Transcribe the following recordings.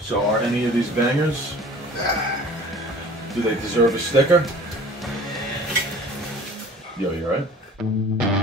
So are any of these bangers? Do they deserve a sticker? Yo, you alright?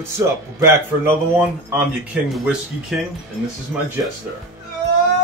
What's up? We're back for another one. I'm your king, the Whiskey King, and this is my jester. Oh!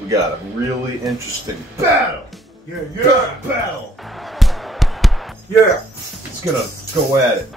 We got a really interesting battle. Yeah, yeah, battle. Yeah, it's gonna go at it.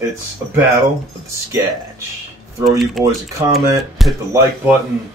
It's a battle of the sketch. Throw you boys a comment, hit the like button,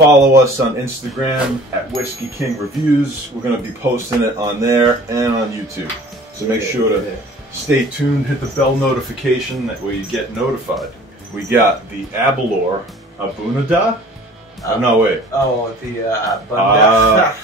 Follow us on Instagram at Whiskey King Reviews. We're going to be posting it on there and on YouTube. So make sure to stay tuned, hit the bell notification that way you get notified. We got the Aberlour Abunada? Oh, no, wait. Oh, the uh, Uh,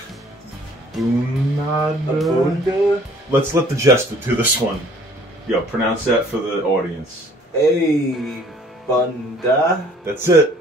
Bunda. Bunada? Let's let the jester do this one. Yo, pronounce that for the audience. Hey, Bunda. That's it.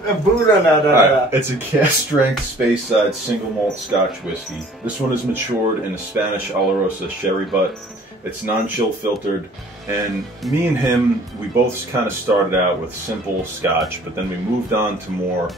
Bunda na da Alright, it's a cask strength Speyside single malt Scotch whiskey. This one is matured in a Spanish Oloroso sherry butt. It's non-chill filtered, and me and him, we both kind of started out with simple Scotch, but then we moved on to more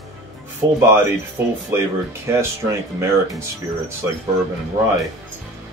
full-bodied, full-flavored, cask strength American spirits like bourbon and rye.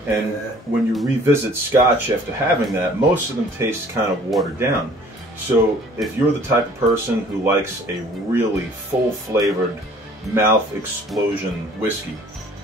And when you revisit Scotch after having that, most of them taste kind of watered down. So if you're the type of person who likes a really full flavored mouth explosion whiskey,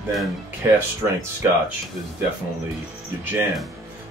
then cask strength scotch is definitely your jam.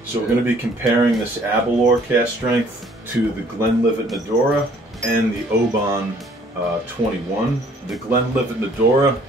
So we're going to be comparing this Aberlour cask strength to the Glenlivet Nadurra and the Oban uh, 21. The Glenlivet Nadurra,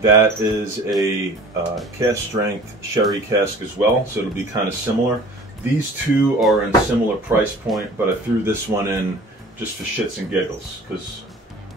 that is a uh, cask strength sherry cask as well, so it'll be kind of similar. These two are in similar price point, but I threw this one in just for shits and giggles, because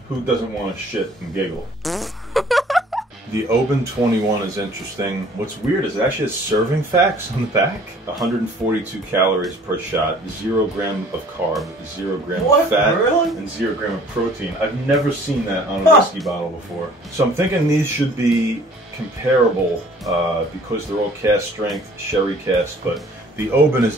who doesn't want to shit and giggle? the Oban 21 is interesting. What's weird is it actually has serving facts on the back. 142 calories per shot, zero gram of carb, zero gram What? of fat, Really? and zero gram of protein. I've never seen that on a Huh. whiskey bottle before. So I'm thinking these should be comparable uh, because they're all cask strength, sherry cask, but the Oban is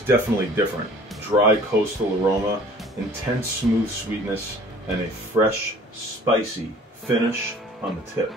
definitely different. Dry coastal aroma, intense smooth sweetness, and a fresh, spicy finish on the tip.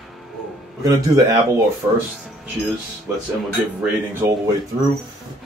We're gonna do the Abalor first. Cheers. Let's and we'll give ratings all the way through,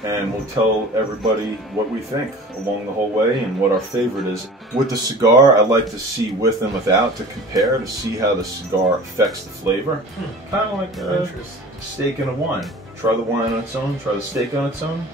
and we'll tell everybody what we think along the whole way and what our favorite is. With the cigar, I like to see with and without to compare to see how the cigar affects the flavor. Hmm, kind of like a Interesting. steak and a wine. Try the wine on its own, try the steak on its own,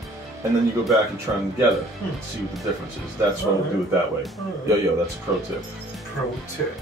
and then you go back and try them together. Hmm. See what the difference is. That's why we'll do it that way. Yo yo, that's a pro tip. Pro tip.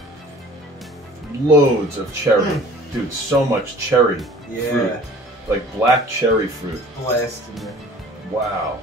Loads of cherry. Hmm. Dude, so much cherry Yeah. fruit. Like black cherry fruit. Blasting it. Wow.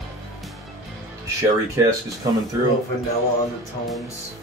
Sherry cask is coming through. A little vanilla undertones.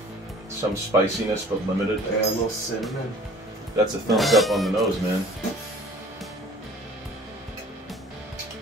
Some spiciness, but limited. Yeah, a little cinnamon. That's a thumbs up on the nose, man.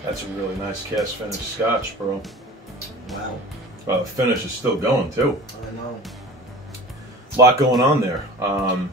That's a really nice cask finish scotch, bro. Wow. Uh, the finish is still going, too. I know. A lot going on there. Um,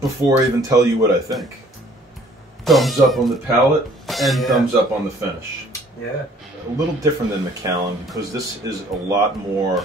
before I even tell you what I think, thumbs up on the palate and Yeah. thumbs up on the finish. Yeah. A little different than Macallan because this is a lot more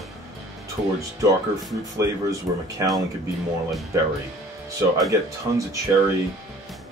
towards darker fruit flavors where Macallan could be more like berry. So I get tons of cherry.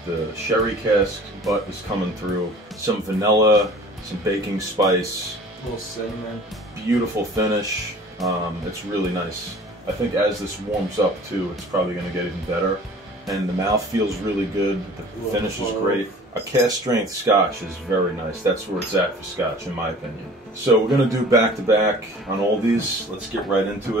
The sherry cask butt is coming through. Some vanilla, some baking spice, A little cinnamon. beautiful finish. Um, it's really nice. I think as this warms up too, it's probably going to get even better. And the mouth feels really good. The finish is great. A cask strength scotch is very nice. That's where it's at for scotch, in my opinion. So we're going to do back to back on all these. Let's get right into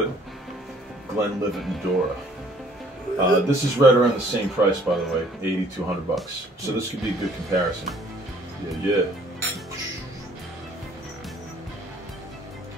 it. Glenlivet Nadurra. Uh, this is right around the same price, by the way, 80 to 100 bucks. So this could be a good comparison. Yeah, yeah.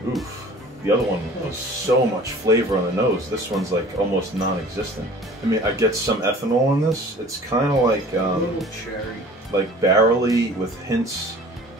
Oof. The other one was so much flavor on the nose. This one's like almost non-existent. I mean, I get some ethanol in this. It's kind of like A um, little cherry. like barrely with hints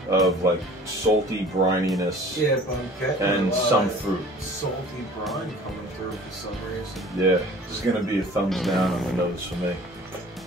of like salty brininess Yeah, but I'm getting and a some fruit. salty brine coming through for some reason. Yeah, this is gonna be a thumbs down on the nose for me.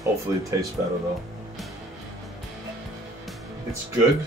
Hopefully, it tastes better though. It's good,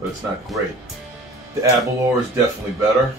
but it's not great. The Aberlour is definitely better.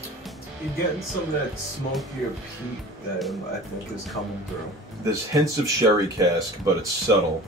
You're getting some of that smokier peat that I think is coming through. There's hints of sherry cask, but it's subtle.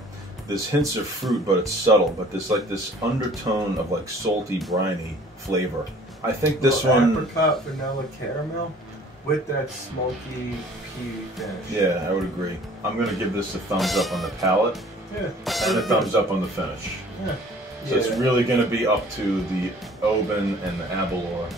There's hints of fruit, but it's subtle. But there's like this undertone of like salty, briny flavor. I think this Little one, apricot vanilla caramel with that smoky peaty finish. yeah, I would agree. I'm gonna give this a thumbs up on the palate yeah, and a thumbs up on the finish. Yeah. So it's really going to be up to the Oban and the Aberlour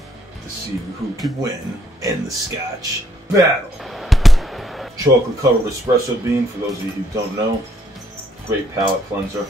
to see who could win in the Scotch battle. Chocolate covered espresso bean, for those of you who don't know, great palate cleanser.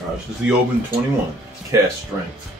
This is the Oban 21, cask strength.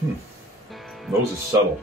Hmm. Nose is subtle.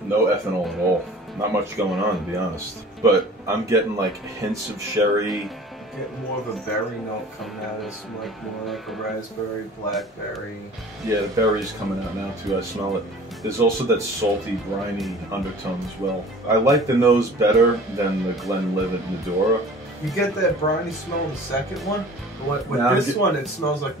No ethanol at all. Not much going on, to be honest. But I'm getting like hints of sherry, Get more of a berry note coming out of this, like more like a raspberry, blackberry. Yeah, the berry's coming out now too. I smell it. There's also that salty, briny undertone as well. I like the nose better than the Glenlivet Nadurra. You get that briny smell in the second one. but With, Now this one, it smells like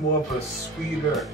more of a sweeter,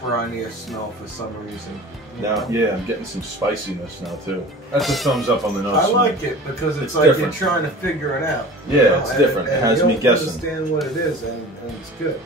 brinier smell for some reason. Now, yeah, I'm getting some spiciness now too. That's a thumbs up on the nose. I like it because it's, It's like different. you're trying to figure it out. Yeah, know, it's and- different. It has me guessing. Understand what it is, and, and it's good.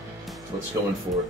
Let's go in for it.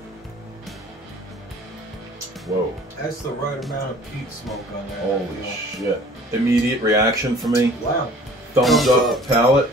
Whoa! That's the right amount of peat smoke on there. I Holy shit! Immediate reaction for me. Wow. Thumbs, Thumbs up, up. palate,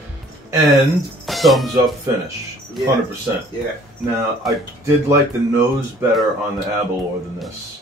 and thumbs up finish. Yeah. Hundred percent. Yeah. Now, I did like the nose better on the Aberlour than this,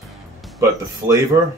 but the flavor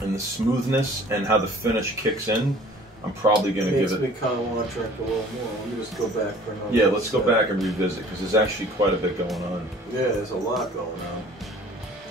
and the smoothness and how the finish kicks in, I'm probably gonna Makes give me it. kind of want to drink a little more. Let me just go back for another. Yeah, let's go back and revisit because there's actually quite a bit going on. Yeah, there's a lot going on.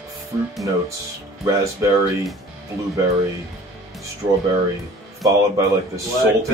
Fruit notes, raspberry, blueberry, strawberry, followed by like this salty,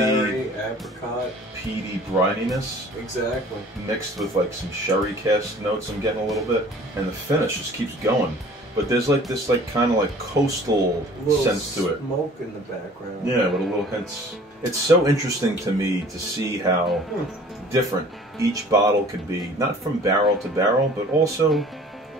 apricot. peaty brininess. Exactly. mixed with like some sherry cask notes I'm getting a little bit, and the finish just keeps going. But there's like this like kind of like coastal sense to it. Smoke in the background. Yeah, with a little hints. It's so interesting to me to see how hmm. different each bottle could be, not from barrel to barrel, but also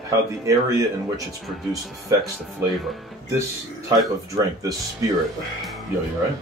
how the area in which it's produced affects the flavor. This type of drink, this spirit, yo, you right?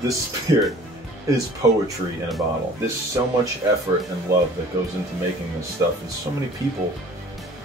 This spirit is poetry in a bottle. There's so much effort and love that goes into making this stuff, and so many people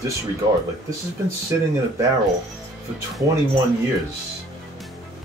disregard. Like, this has been sitting in a barrel for 21 years,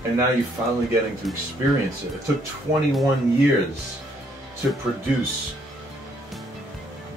and now you're finally getting to experience it. It took 21 years to produce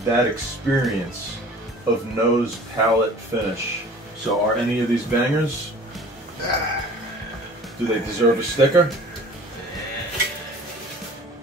that experience of nose, palate, finish. So, are any of these bangers? Do they deserve a sticker?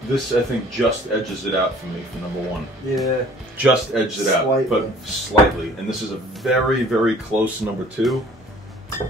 This, I think, just edges it out for me for number one. Yeah. Just edged it out, Slightly. but slightly. And this is a very, very close number two.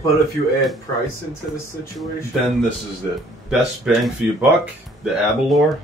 But if you add price into the situation, Then this is the best bang for your buck, the Aberlour.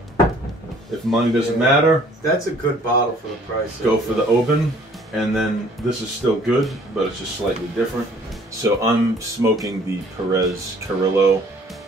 If money doesn't Yeah. matter, that's a good bottle for the price. go for the Oban. And then this is still good, but it's just slightly different. So I'm smoking the Perez Carrillo.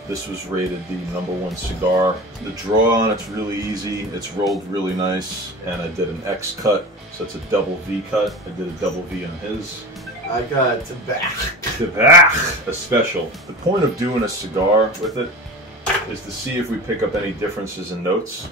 This was rated the number one cigar. The draw on it's really easy. It's rolled really nice. And I did an X cut, so it's a double V cut. I did a double V on his. I got tobacco. Tobacco, a special. The point of doing a cigar with it is to see if we pick up any differences in notes.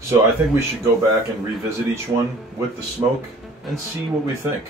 So I think we should go back and revisit each one with the smoke and see what we think.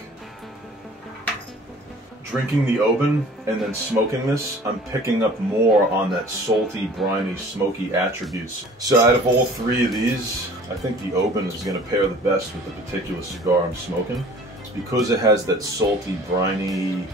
Drinking the Oban and then smoking this, I'm picking up more on that salty, briny, smoky attributes. So out of all three of these, I think the Oban is going to pair the best with the particular cigar I'm smoking. Because it has that salty, briny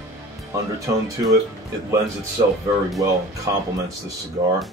undertone to it, it lends itself very well and complements the cigar.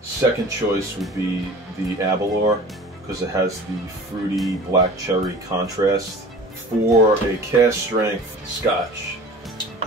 Second choice would be the Aberlour because it has the fruity black cherry contrast. For a cask strength scotch,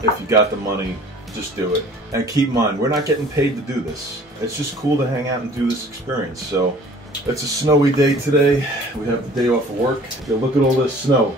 if you got the money, just do it. And keep in mind, we're not getting paid to do this. It's just cool to hang out and do this experience. So it's a snowy day today. We have the day off of work. Yo, look at all this snow.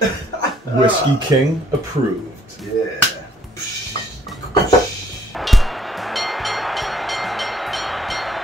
Whiskey King approved. Yeah.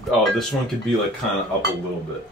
Oh, this one could be like kind of up a little bit.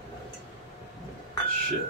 Shit.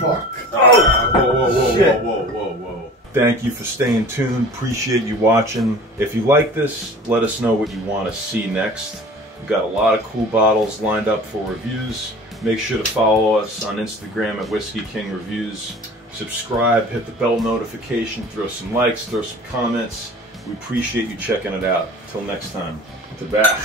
Fuck. Oh. Whoa, whoa, whoa, Shit. whoa, whoa, whoa, whoa. Thank you for staying tuned. Appreciate you watching. If you like this, let us know what you want to see next. We've got a lot of cool bottles lined up for reviews. Make sure to follow us on Instagram at Whiskey King Reviews. Subscribe, hit the bell notification, throw some likes, throw some comments. We appreciate you checking it out. Till next time. To back.